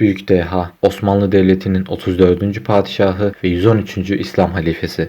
Büyük Deha, Osmanlı Devleti'nin 34. padişahı ve 113. İslam halifesi.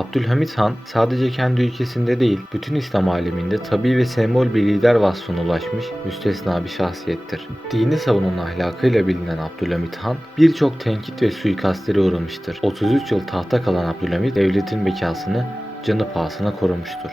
Abdülhamit Han sadece kendi ülkesinde değil, bütün İslam aleminde tabi ve sembol bir lider vasfına ulaşmış müstesna bir şahsiyettir. Dini savunan ahlakıyla bilinen Abdülhamit Han birçok tenkit ve suikastlere uğramıştır. 33 yıl tahta kalan Abdülhamit devletin bekasını canı pahasına korumuştur.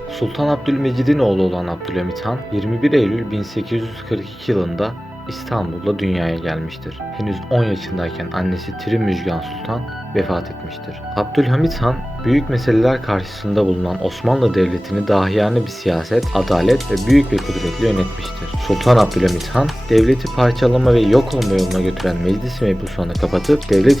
Sultan Abdülmecid'in oğlu olan Abdülhamit Han 21 Eylül 1842 yılında İstanbul'da dünyaya gelmiştir. Henüz 10 yaşındayken annesi Tiri Müjgan Sultan vefat etmiştir. Abdülhamit Han büyük meseleler karşısında bulunan Osmanlı Devleti'ni dahiyane bir siyaset, adalet ve büyük bir kudretle yönetmiştir. Sultan Abdülhamit Han devleti parçalama ve yok olma yoluna götüren meclis mebusunu kapatıp devlet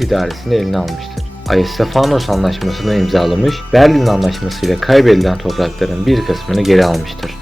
idaresini eline almıştır. Ayasofyanos Anlaşması'nı imzalamış, Berlin Anlaşması ile kaybedilen toprakların bir kısmını geri almıştır.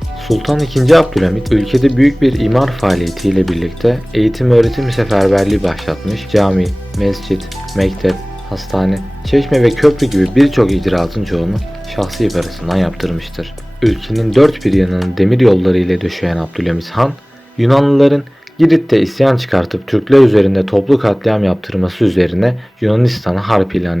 Sultan II. Abdülhamit ülkede büyük bir imar faaliyetiyle birlikte eğitim öğretim seferberliği başlatmış, cami, mescit, mektep, hastane, çeşme ve köprü gibi birçok icraatın çoğunu şahsi parasından yaptırmıştır. Ülkenin dört bir yanını demir yolları ile döşeyen Abdülhamit Han, Yunanlıların Girit'te isyan çıkartıp Türkler üzerinde toplu katliam yaptırması üzerine Yunanistan'a harp ilan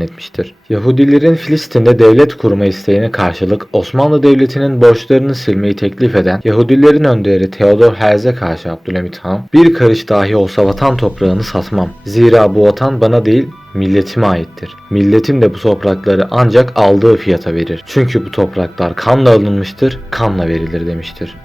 etmiştir. Yahudilerin Filistin'de devlet kurma isteğine karşılık Osmanlı Devleti'nin borçlarını silmeyi teklif eden Yahudilerin önderi Theodor Herz'e karşı Abdülhamit Han, bir karış dahi olsa vatan toprağını satmam. Zira bu vatan bana değil milletime aittir. Milletim de bu toprakları ancak aldığı fiyata verir. Çünkü bu topraklar kanla alınmıştır, kanla verilir demiştir.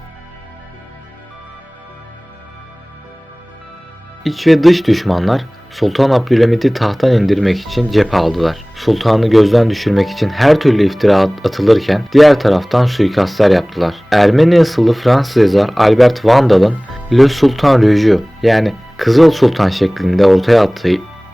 İç ve dış düşmanlar Sultan Abdülhamit'i tahttan indirmek için cephe aldılar. Sultanı gözden düşürmek için her türlü iftira at- atılırken diğer taraftan suikastlar yaptılar. Ermeni asıllı Fransız yazar Albert Vandal'ın Le Sultan Rejou yani Kızıl Sultan şeklinde ortaya attığı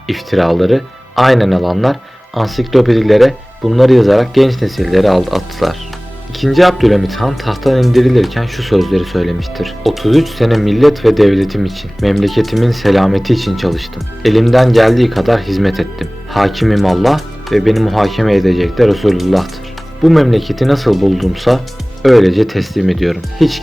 iftiraları aynen alanlar ansiklopedilere bunları yazarak genç nesillere al- attılar. İkinci Abdülhamit Han tahttan indirilirken şu sözleri söylemiştir. 33 sene millet ve devletim için, memleketimin selameti için çalıştım. Elimden geldiği kadar hizmet ettim. Hakimim Allah ve beni muhakeme edecek de Resulullah'tır. Bu memleketi nasıl buldumsa öylece teslim ediyorum. Hiç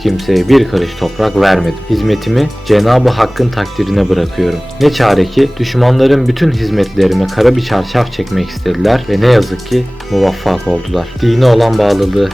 kimseye bir karış toprak vermedim. Hizmetimi Cenab-ı Hakk'ın takdirine bırakıyorum. Ne çare ki düşmanların bütün hizmetlerime kara bir çarşaf çekmek istediler ve ne yazık ki muvaffak oldular. Dine olan bağlılığı,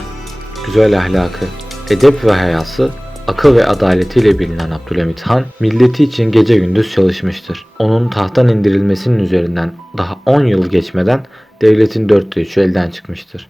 güzel ahlakı, edep ve hayası, akıl ve adaletiyle bilinen Abdülhamit Han, milleti için gece gündüz çalışmıştır. Onun tahttan indirilmesinin üzerinden daha 10 yıl geçmeden devletin dörtte üçü elden çıkmıştır.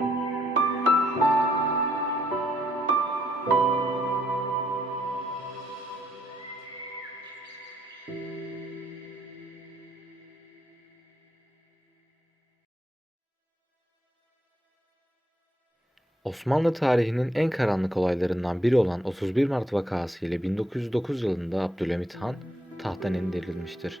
Osmanlı tarihinin en karanlık olaylarından biri olan 31 Mart vakası ile 1909 yılında Abdülhamit Han tahttan indirilmiştir.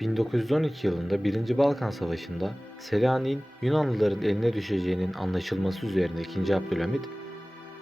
1912 yılında 1. Balkan Savaşı'nda Selanik'in Yunanlıların eline düşeceğinin anlaşılması üzerine 2. Abdülhamit,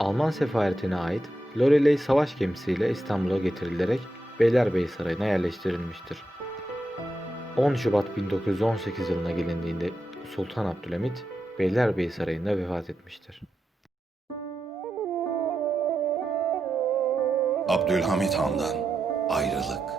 Alman sefaretine ait Loreley savaş gemisiyle İstanbul'a getirilerek Beylerbeyi Sarayı'na yerleştirilmiştir. 10 Şubat 1918 yılına gelindiğinde Sultan Abdülhamit Beylerbeyi Sarayı'nda vefat etmiştir. Abdülhamit Han'dan ayrılık.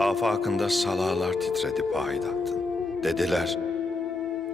Afakında salalar titredi payitahtın. Dediler,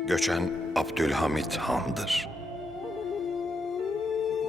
göçen Abdülhamit Han'dır.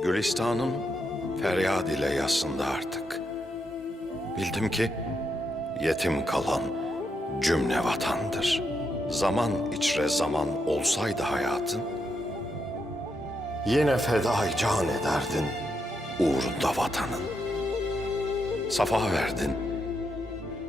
Gülistanım feryad ile yasında artık. Bildim ki yetim kalan cümle vatandır. Zaman içre zaman olsaydı hayatın, Yine fedai can ederdin uğrunda vatanın. Safa verdin,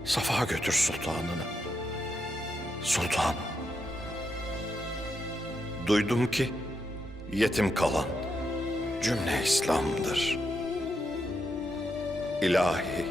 safa götür sultanını. Sultan, duydum ki yetim kalan cümle İslam'dır. İlahi,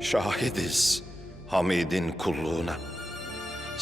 şahidiz Hamid'in kulluğuna.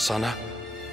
Sana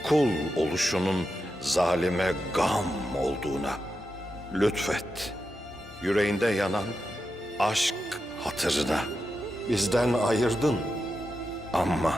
kul oluşunun zalime gam olduğuna lütfet. Yüreğinde yanan aşk hatırına bizden ayırdın ama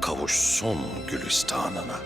kavuşsun gülistanına.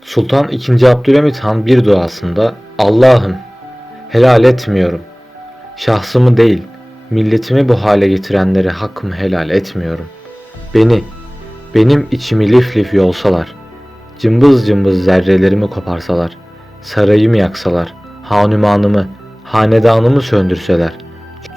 Sultan II. Abdülhamit Han bir duasında Allah'ım helal etmiyorum. Şahsımı değil, milletimi bu hale getirenleri hakkımı helal etmiyorum. Beni, benim içimi lif lif yolsalar, cımbız cımbız zerrelerimi koparsalar, sarayımı yaksalar, hanumanımı, hanedanımı söndürseler,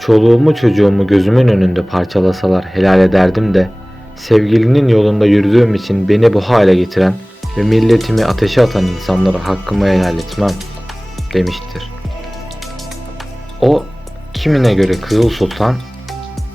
çoluğumu çocuğumu gözümün önünde parçalasalar helal ederdim de, sevgilinin yolunda yürüdüğüm için beni bu hale getiren ve milletimi ateşe atan insanlara hakkımı helal etmem demiştir. O kimine göre Kızıl Sultan,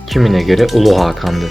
kimine göre Ulu Hakan'dı.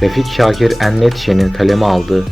Refik Şakir Ennetşe'nin kaleme aldığı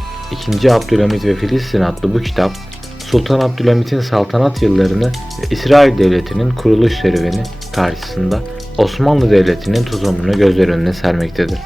2. Abdülhamit ve Filistin adlı bu kitap, Sultan Abdülhamit'in saltanat yıllarını ve İsrail Devleti'nin kuruluş serüveni karşısında Osmanlı Devleti'nin tutumunu gözler önüne sermektedir.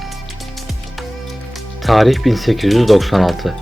Tarih 1896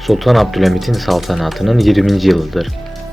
Sultan Abdülhamit'in saltanatının 20. yılıdır.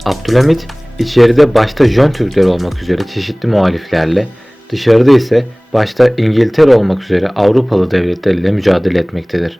Abdülhamit içeride başta Jön Türkleri olmak üzere çeşitli muhaliflerle, dışarıda ise başta İngiltere olmak üzere Avrupalı devletlerle mücadele etmektedir.